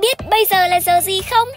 bạn biết bây giờ là giờ gì không?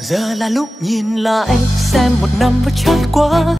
Giờ là lúc nhìn lại xem một năm vừa trôi qua.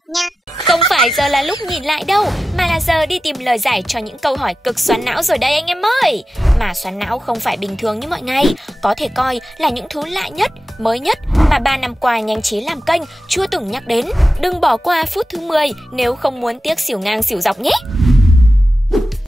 Không phải giờ là lúc nhìn lại đâu Mà là giờ đi tìm lời giải cho những câu hỏi cực xoắn não rồi đây anh em ơi. Mà xoắn não không phải bình thường như mọi ngày Có thể coi là những thứ lạ nhất, mới nhất Mà 3 năm qua nhanh trí làm kênh chưa từng nhắc đến. Đừng bỏ qua phút thứ 10 nếu không muốn tiếc xỉu ngang xỉu dọc nhé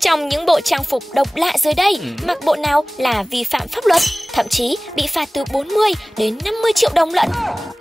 trong những bộ trang phục độc lạ dưới đây, ừ. mặc bộ nào là vi phạm pháp luật, thậm chí bị phạt từ 40 đến 50 triệu đồng lận.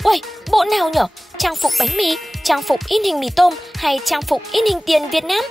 Uầy, bộ nào nhở? Trang phục bánh mì, trang phục in hình mì tôm hay trang phục in hình tiền Việt Nam?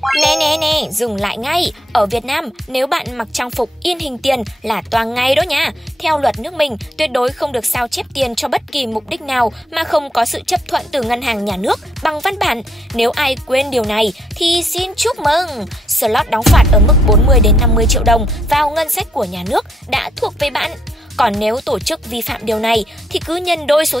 Nè nè nè, dừng lại ngay. Ở Việt Nam, nếu bạn mặc trang phục in hình tiền là toàn ngay đó nha. Theo luật nước mình, tuyệt đối không được sao chép tiền cho bất kỳ mục đích nào mà không có sự chấp thuận từ ngân hàng nhà nước bằng văn bản. Nếu ai quên điều này thì xin chúc mừng. Slot đóng phạt ở mức 40 đến 50 triệu đồng vào ngân sách của nhà nước đã thuộc về bạn. Còn nếu tổ chức vi phạm điều này thì cứ nhân đôi số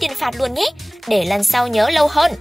tiền phạt luôn nhé, để lần sau nhớ lâu hơn.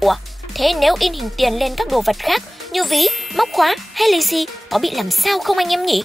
Ủa, thế nếu in hình tiền lên các đồ vật khác như ví, móc khóa hay lì xì có bị làm sao không anh em nhỉ?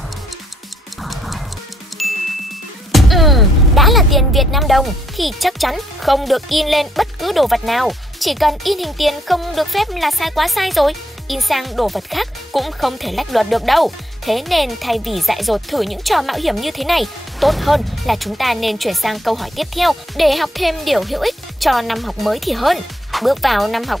Ừ, đã là tiền Việt Nam đồng thì chắc chắn không được in lên bất cứ đồ vật nào. Chỉ cần in hình tiền không được phép là sai quá sai rồi. In sang đồ vật khác cũng không thể lách luật được đâu. Thế nên thay vì dại dột thử những trò mạo hiểm như thế này, tốt hơn là chúng ta nên chuyển sang câu hỏi tiếp theo để học thêm điều hữu ích cho năm học mới thì hơn. Bước vào năm học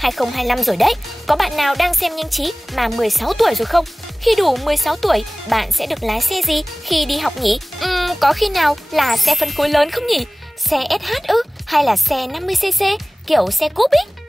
2024-2025 rồi đấy. Có bạn nào đang xem nhanh trí mà 16 tuổi rồi không? Khi đủ 16 tuổi, bạn sẽ được lái xe gì khi đi học nhỉ? Uhm, có khi nào là xe phân khối lớn không nhỉ? Xe SH ư? Hay là xe 50cc, kiểu xe cúp ý?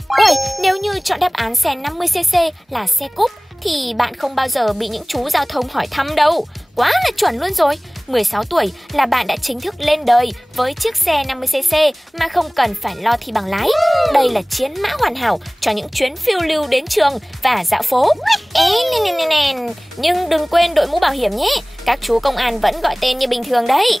Ôi, nếu như chọn đáp án xe 50cc là xe cúp thì bạn không bao giờ bị những chú giao thông hỏi thăm đâu. Quá là chuẩn luôn rồi. 16 tuổi là bạn đã chính thức lên đời với chiếc xe 50cc mà không cần phải lo thi bằng lái. Đây là chiến mã hoàn hảo cho những chuyến phiêu lưu đến trường và dạo phố. Ê, nè, nè, nè, nè. Nhưng đừng quên đội mũ bảo hiểm nhé. Các chú công an vẫn gọi tên như bình thường đấy.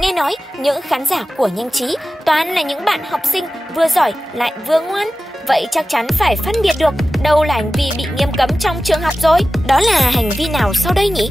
Nghe nói, những khán giả của Nhanh Trí toàn là những bạn học sinh vừa giỏi lại vừa ngoan. Vậy chắc chắn phải phân biệt được đâu là hành vi bị nghiêm cấm trong trường học rồi. Đó là hành vi nào sau đây nhỉ?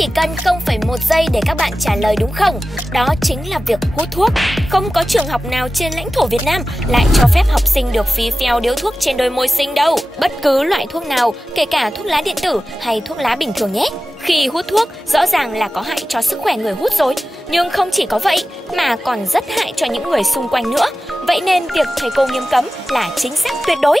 Chỉ cần 0,1 giây để các bạn trả lời đúng không? Đó chính là việc hút thuốc. Không có trường học nào trên lãnh thổ Việt Nam lại cho phép học sinh được phí phèo điếu thuốc trên đôi môi sinh đâu. Bất cứ loại thuốc nào, kể cả thuốc lá điện tử hay thuốc lá bình thường nhé. Khi hút thuốc, rõ ràng là có hại cho sức khỏe người hút rồi. Nhưng không chỉ có vậy, mà còn rất hại cho những người xung quanh nữa. Vậy nên việc thầy cô nghiêm cấm là chính xác tuyệt đối.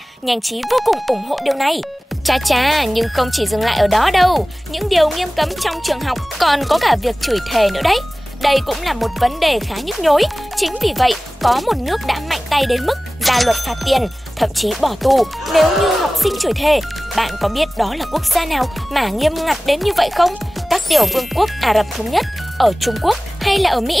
Nhanh trí vô cùng ủng hộ điều này. Cha cha, nhưng không chỉ dừng lại ở đó đâu. Những điều nghiêm cấm trong trường học còn có cả việc chửi thề nữa đấy. Đây cũng là một vấn đề khá nhức nhối. Chính vì vậy, có một nước đã mạnh tay đến mức ra luật phạt tiền, thậm chí bỏ tù nếu như học sinh chửi thề. Bạn có biết đó là quốc gia nào mà nghiêm ngặt đến như vậy không? Các tiểu vương quốc Ả Rập Thống Nhất, ở Trung Quốc hay là ở Mỹ?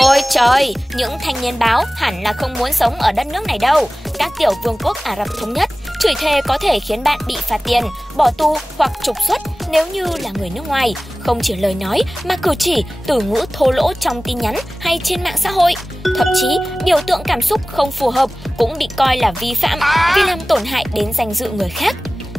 Ôi trời, những thanh niên báo hẳn là không muốn sống ở đất nước này đâu. Các tiểu vương quốc Ả Rập Thống Nhất chửi thề có thể khiến bạn bị phạt tiền, bỏ tù hoặc trục xuất nếu như là người nước ngoài. Không chỉ lời nói mà cử chỉ, từ ngữ thô lỗ trong tin nhắn hay trên mạng xã hội. Thậm chí, biểu tượng cảm xúc không phù hợp cũng bị coi là vi phạm vì làm tổn hại đến danh dự người khác.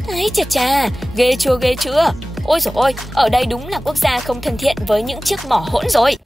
Ấy chà chà, ghê chưa ghê chưa? Ôi dồi ôi, ở đây đúng là quốc gia không thân thiện với những chiếc mỏ hỗn rồi.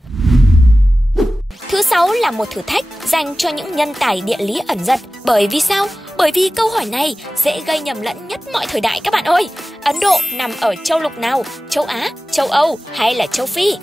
Thứ sáu là một thử thách dành cho những nhân tài địa lý ẩn giật. Bởi vì sao? Bởi vì câu hỏi này dễ gây nhầm lẫn nhất mọi thời đại các bạn ơi. Ấn Độ nằm ở châu lục nào? Châu Á, châu Âu hay là châu Phi?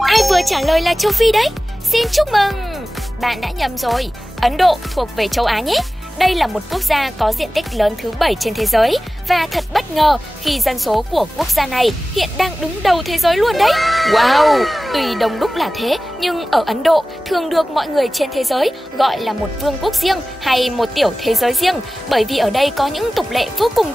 Ai vừa trả lời là châu Phi đấy? Xin chúc mừng! Bạn đã nhầm rồi. Ấn Độ thuộc về châu Á nhé. Đây là một quốc gia có diện tích lớn thứ 7 trên thế giới và thật bất ngờ khi dân số của quốc gia này hiện đang đứng đầu thế giới luôn đấy. Wow, tuy đông đúc là thế nhưng ở Ấn Độ thường được mọi người trên thế giới gọi là một vương quốc riêng hay một tiểu thế giới riêng bởi vì ở đây có những tục lệ vô cùng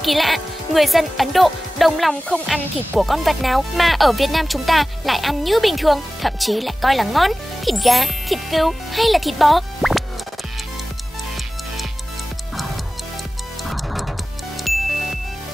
kỳ lạ. Người dân Ấn Độ đồng lòng không ăn thịt của con vật nào mà ở Việt Nam chúng ta lại ăn như bình thường, thậm chí lại coi là ngon, thịt gà, thịt cừu hay là thịt bò.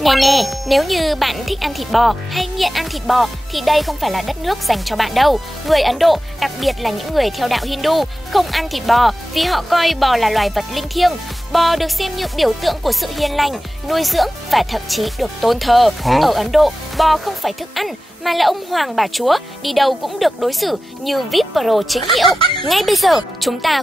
Nè nè, nếu như bạn thích ăn thịt bò hay nghiện ăn thịt bò thì đây không phải là đất nước dành cho bạn đâu. Người Ấn Độ, đặc biệt là những người theo đạo Hindu, không ăn thịt bò vì họ coi bò là loài vật linh thiêng. Bò được xem như biểu tượng của sự hiền lành, nuôi dưỡng và thậm chí được tôn thờ. Ở Ấn Độ, bò không phải thức ăn mà là ông hoàng bà chúa, đi đâu cũng được đối xử như VIP Pro chính hiệu. Ngay bây giờ, chúng ta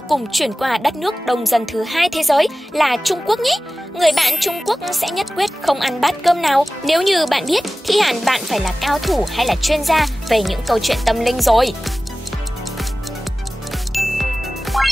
cùng chuyển qua đất nước đông dân thứ hai thế giới là Trung Quốc nhé. Người bạn Trung Quốc sẽ nhất quyết không ăn bát cơm nào. Nếu như bạn biết thì hẳn bạn phải là cao thủ hay là chuyên gia về những câu chuyện tâm linh rồi.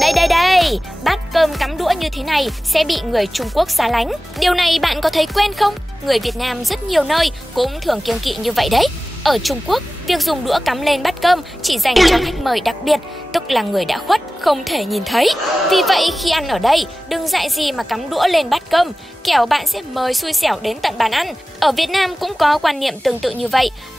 Đây đây đây, bát cơm cắm đũa như thế này sẽ bị người Trung Quốc xa lánh. Điều này bạn có thấy quen không? Người Việt Nam rất nhiều nơi cũng thường kiêng kỵ như vậy đấy. Ở Trung Quốc, việc dùng đũa cắm lên bát cơm chỉ dành cho khách mời đặc biệt, tức là người đã khuất, không thể nhìn thấy. Vì vậy, khi ăn ở đây, đừng dạy gì mà cắm đũa lên bát cơm, kẻo bạn sẽ mời xui xẻo đến tận bàn ăn. Ở Việt Nam cũng có quan niệm tương tự như vậy,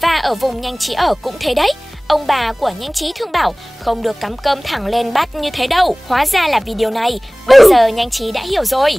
và ở vùng nhanh trí ở cũng thế đấy. Ông bà của nhanh trí thương bảo không được cắm cơm thẳng lên bát như thế đâu. Hóa ra là vì điều này, bây giờ nhanh trí đã hiểu rồi.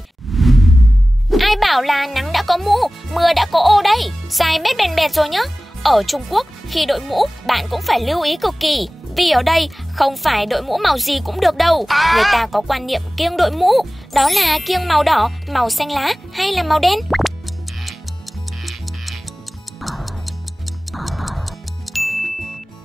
Ai bảo là nắng đã có mũ, mưa đã có ô đây, dài bết bèn bẹt rồi nhá. Ở Trung Quốc, khi đội mũ, bạn cũng phải lưu ý cực kỳ. Vì ở đây không phải đội mũ màu gì cũng được đâu. Người ta có quan niệm kiêng đội mũ. Đó là kiêng màu đỏ, màu xanh lá hay là màu đen?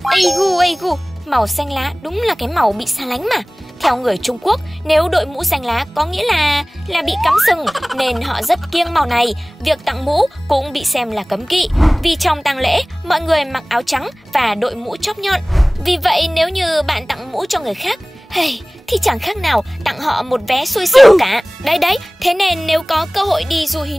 Ây gu ây gu. Màu xanh lá đúng là cái màu bị xa lánh mà theo người Trung Quốc, nếu đội mũ xanh lá có nghĩa là là bị cắm sừng nên họ rất kiêng màu này. Việc tặng mũ cũng bị xem là cấm kỵ vì trong tang lễ mọi người mặc áo trắng và đội mũ chóp nhọn. Vì vậy nếu như bạn tặng mũ cho người khác Hey, thì chẳng khác nào tặng họ một vé xui xẻo cả. Đấy đấy, thế nên nếu có cơ hội đi du hí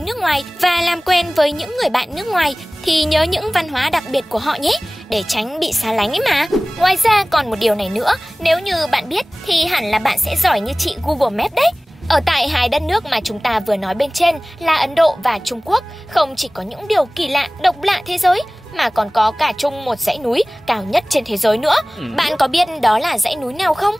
nước ngoài và làm quen với những người bạn nước ngoài thì nhớ những văn hóa đặc biệt của họ nhé, để tránh bị xa lánh ấy mà. Ngoài ra còn một điều này nữa, nếu như bạn biết thì hẳn là bạn sẽ giỏi như chị Google Maps đấy. Ở tại hai đất nước mà chúng ta vừa nói bên trên là Ấn Độ và Trung Quốc, không chỉ có những điều kỳ lạ, độc lạ thế giới mà còn có cả chung một dãy núi cao nhất trên thế giới nữa. Ừ. Bạn có biết đó là dãy núi nào không?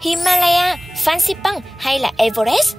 Himalaya, Fansipan hay là Everest?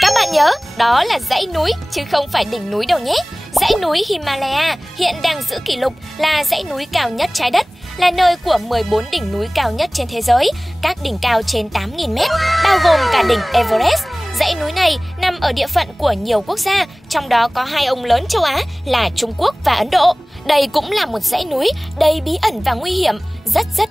Các bạn nhớ, đó là dãy núi chứ không phải đỉnh núi đâu nhé. Dãy núi Himalaya hiện đang giữ kỷ lục là dãy núi cao nhất trái đất, là nơi của 14 đỉnh núi cao nhất trên thế giới, các đỉnh cao trên 8.000 mét, bao gồm cả đỉnh Everest. Dãy núi này nằm ở địa phận của nhiều quốc gia, trong đó có hai ông lớn châu Á là Trung Quốc và Ấn Độ. Đây cũng là một dãy núi đầy bí ẩn và nguy hiểm, rất rất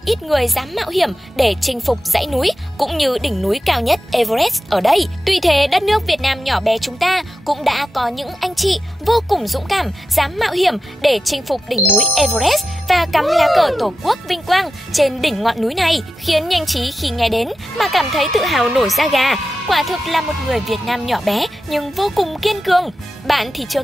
ít người dám mạo hiểm để chinh phục dãy núi cũng như đỉnh núi cao nhất Everest ở đây. Tuy thế, đất nước Việt Nam nhỏ bé chúng ta cũng đã có những anh chị vô cùng dũng cảm, dám mạo hiểm để chinh phục đỉnh núi Everest và cắm lá cờ Tổ quốc vinh quang trên đỉnh ngọn núi này, khiến nhanh trí khi nghe đến mà cảm thấy tự hào nổi da gà. Quả thực là một người Việt Nam nhỏ bé nhưng vô cùng kiên cường. Bạn thì chưa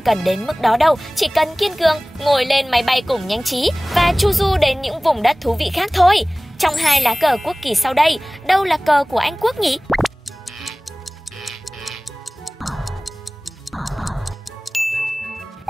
cần đến mức đó đâu, chỉ cần kiên cường, ngồi lên máy bay cùng nhanh trí và chu du đến những vùng đất thú vị khác thôi. Trong hai lá cờ quốc kỳ sau đây, đâu là cờ của Anh Quốc nhỉ?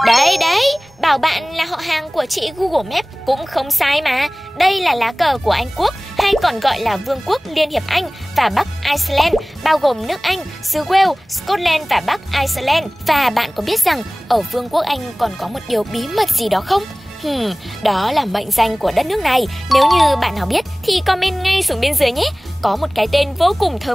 Đấy đấy, bảo bạn là họ hàng của chị Google Maps cũng không sai mà. Đây là lá cờ của Anh Quốc hay còn gọi là Vương quốc Liên hiệp Anh và Bắc Iceland, bao gồm nước Anh, xứ Wales, Scotland và Bắc Iceland. Và bạn có biết rằng ở Vương quốc Anh còn có một điều bí mật gì đó không? Hmm, đó là mệnh danh của đất nước này. Nếu như bạn nào biết thì comment ngay xuống bên dưới nhé. Có một cái tên vô cùng thơ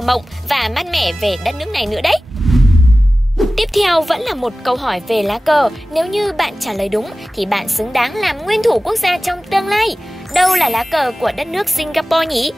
mộng và mát mẻ về đất nước này nữa đấy. Tiếp theo vẫn là một câu hỏi về lá cờ. Nếu như bạn trả lời đúng thì bạn xứng đáng làm nguyên thủ quốc gia trong tương lai. Đâu là lá cờ của đất nước Singapore nhỉ?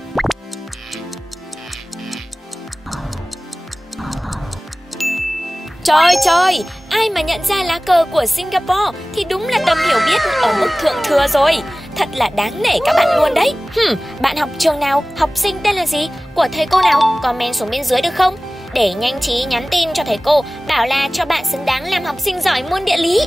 Trời trời, ai mà nhận ra lá cờ của Singapore thì đúng là tầm hiểu biết ở mức thượng thừa rồi. thật là đáng nể các bạn luôn đấy. Hừm, bạn học trường nào, học sinh tên là gì, của thầy cô nào, comment xuống bên dưới được không? Để nhanh trí nhắn tin cho thầy cô, bảo là cho bạn xứng đáng làm học sinh giỏi môn địa lý.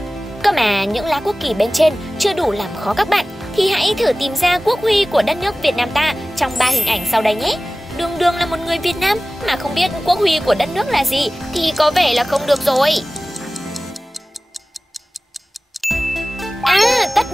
Cơ mà những lá quốc kỳ bên trên chưa đủ làm khó các bạn, thì hãy thử tìm ra quốc huy của đất nước Việt Nam ta trong ba hình ảnh sau đây nhé. Đường đường là một người Việt Nam mà không biết quốc huy của đất nước là gì thì có vẻ là không được rồi.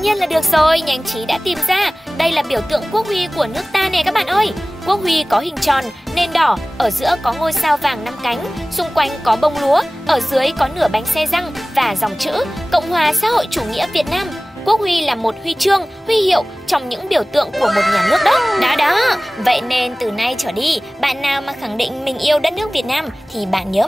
Nhiên là được rồi, nhanh trí đã tìm ra. Đây là biểu tượng quốc huy của nước ta nè các bạn ơi. Quốc huy có hình tròn, nền đỏ, ở giữa có ngôi sao vàng năm cánh, xung quanh có bông lúa, ở dưới có nửa bánh xe răng và dòng chữ Cộng hòa xã hội chủ nghĩa Việt Nam. Quốc huy là một huy chương, huy hiệu trong những biểu tượng của một nhà nước đó. Đó đó, vậy nên từ nay trở đi, bạn nào mà khẳng định mình yêu đất nước Việt Nam thì bạn nhớ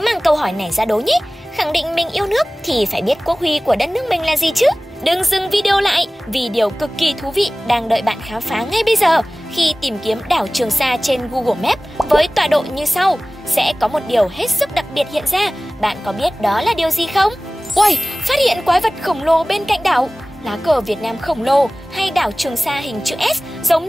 mang câu hỏi này ra đố nhé. Khẳng định mình yêu nước thì phải biết quốc huy của đất nước mình là gì chứ? Đừng dừng video lại vì điều cực kỳ thú vị đang đợi bạn khám phá ngay bây giờ khi tìm kiếm đảo Trường Sa trên Google Maps với tọa độ như sau. Sẽ có một điều hết sức đặc biệt hiện ra, bạn có biết đó là điều gì không? Ôi, phát hiện quái vật khổng lồ bên cạnh đảo. Lá cờ Việt Nam khổng lồ hay đảo Trường Sa hình chữ S giống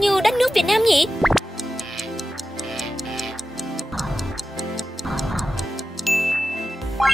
như đất nước Việt Nam nhỉ?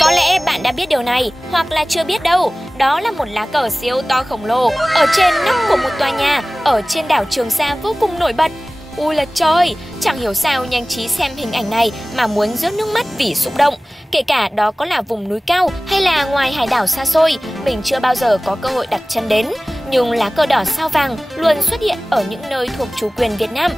Có lẽ bạn đã biết điều này hoặc là chưa biết đâu. Đó là một lá cờ siêu to khổng lồ ở trên nóc của một tòa nhà ở trên đảo Trường Sa vô cùng nổi bật. Ui là trời, chẳng hiểu sao nhanh trí xem hình ảnh này mà muốn rớt nước mắt vì xúc động. Kể cả đó có là vùng núi cao hay là ngoài hải đảo xa xôi, mình chưa bao giờ có cơ hội đặt chân đến. Nhưng lá cờ đỏ sao vàng luôn xuất hiện ở những nơi thuộc chủ quyền Việt Nam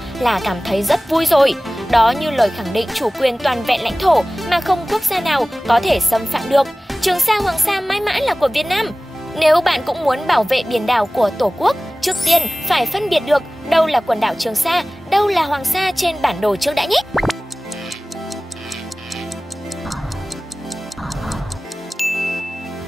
là cảm thấy rất vui rồi. Đó như lời khẳng định chủ quyền toàn vẹn lãnh thổ mà không quốc gia nào có thể xâm phạm được. Trường Sa Hoàng Sa mãi mãi là của Việt Nam. Nếu bạn cũng muốn bảo vệ biển đảo của Tổ quốc, trước tiên phải phân biệt được đâu là quần đảo Trường Sa, đâu là Hoàng Sa trên bản đồ trước đã nhé.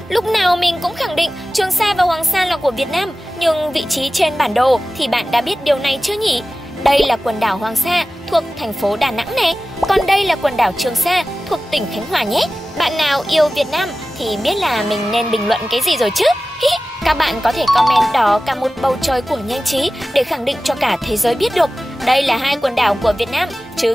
Lúc nào mình cũng khẳng định Trường Sa và Hoàng Sa là của Việt Nam, nhưng vị trí trên bản đồ thì bạn đã biết điều này chưa nhỉ? Đây là quần đảo Hoàng Sa thuộc thành phố Đà Nẵng nè, còn đây là quần đảo Trường Sa thuộc tỉnh Khánh Hòa nhé. Bạn nào yêu Việt Nam thì biết là mình nên bình luận cái gì rồi chứ? Hi, Các bạn có thể comment đó cả một bầu trời của nhanh trí để khẳng định cho cả thế giới biết được đây là hai quần đảo của Việt Nam chứ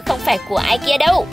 không phải của ai kia đâu.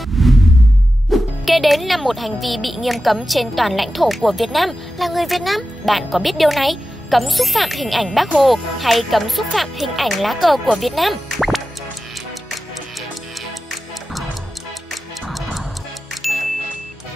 Kế đến là một hành vi bị nghiêm cấm trên toàn lãnh thổ của Việt Nam là người Việt Nam. Bạn có biết điều này? Cấm xúc phạm hình ảnh Bác Hồ hay cấm xúc phạm hình ảnh lá cờ của Việt Nam?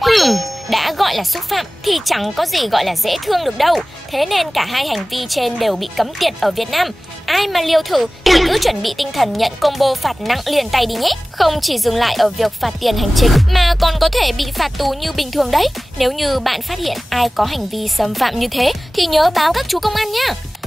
Hmm, đã gọi là xúc phạm thì chẳng có gì gọi là dễ thương được đâu. Thế nên cả hai hành vi trên đều bị cấm tiệt ở Việt Nam. Ai mà liều thử thì cứ chuẩn bị tinh thần nhận combo phạt nặng liền tay đi nhé. Không chỉ dừng lại ở việc phạt tiền hành chính mà còn có thể bị phạt tù như bình thường đấy. Nếu như bạn phát hiện ai có hành vi xâm phạm như thế thì nhớ báo các chú công an nhé.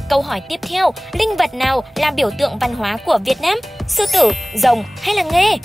Câu hỏi tiếp theo, linh vật nào là biểu tượng văn hóa của Việt Nam? Sư tử, rồng hay là nghê?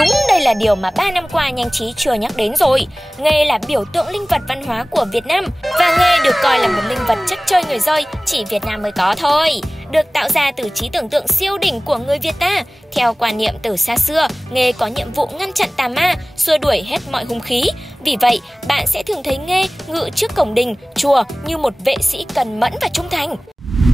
Đúng đây là điều mà 3 năm qua nhanh trí chưa nhắc đến rồi. Nghề là biểu tượng linh vật văn hóa của Việt Nam và nghề được coi là một linh vật chất chơi người rơi chỉ Việt Nam mới có thôi. Được tạo ra từ trí tưởng tượng siêu đỉnh của người Việt ta. Theo quan niệm từ xa xưa, nghề có nhiệm vụ ngăn chặn tà ma, xua đuổi hết mọi hung khí. Vì vậy, bạn sẽ thường thấy nghe ngự trước cổng đình, chùa như một vệ sĩ cần mẫn và trung thành.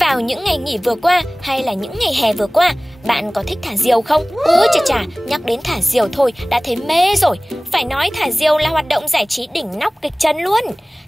Vào những ngày nghỉ vừa qua hay là những ngày hè vừa qua, bạn có thích thả diều không? Ôi chà chà, nhắc đến thả diều thôi đã thấy mê rồi. Phải nói thả diều là hoạt động giải trí đỉnh nóc kịch chân luôn.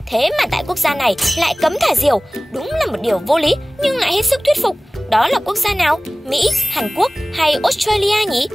Thế mà tại quốc gia này lại cấm thả diều, đúng là một điều vô lý nhưng lại hết sức thuyết phục. Đó là quốc gia nào? Mỹ, Hàn Quốc hay Australia nhỉ?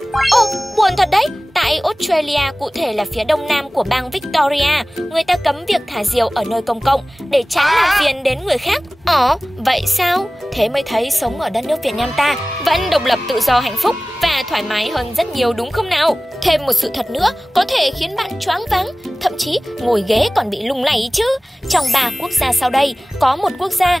Ồ, buồn thật đấy, Tại Australia, cụ thể là phía đông nam của bang Victoria, người ta cấm việc thả diều ở nơi công cộng để tránh làm phiền đến người khác. Ồ, vậy sao? Thế mới thấy sống ở đất nước Việt Nam ta vẫn độc lập tự do hạnh phúc và thoải mái hơn rất nhiều đúng không nào? Thêm một sự thật nữa có thể khiến bạn choáng váng, thậm chí ngồi ghế còn bị lung lay chứ. Trong ba quốc gia sau đây, có một quốc gia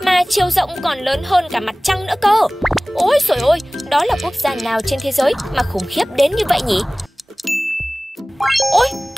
mà chiều rộng còn lớn hơn cả mặt trăng nữa cơ. Ôi trời ơi, đó là quốc gia nào trên thế giới mà khủng khiếp đến như vậy nhỉ?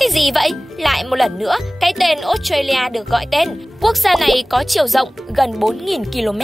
Cái gì vậy? Lại một lần nữa, cái tên Australia được gọi tên. Quốc gia này có chiều rộng gần 4.000 km.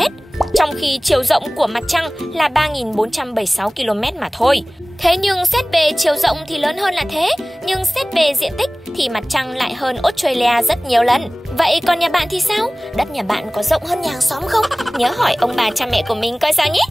trong khi chiều rộng của mặt trăng là 3.476 km mà thôi. Thế nhưng xét về chiều rộng thì lớn hơn là thế, nhưng xét về diện tích thì mặt trăng lại hơn Australia rất nhiều lần. Vậy còn nhà bạn thì sao? Đất nhà bạn có rộng hơn nhà hàng xóm không? Nhớ hỏi ông bà cha mẹ của mình coi sao nhé!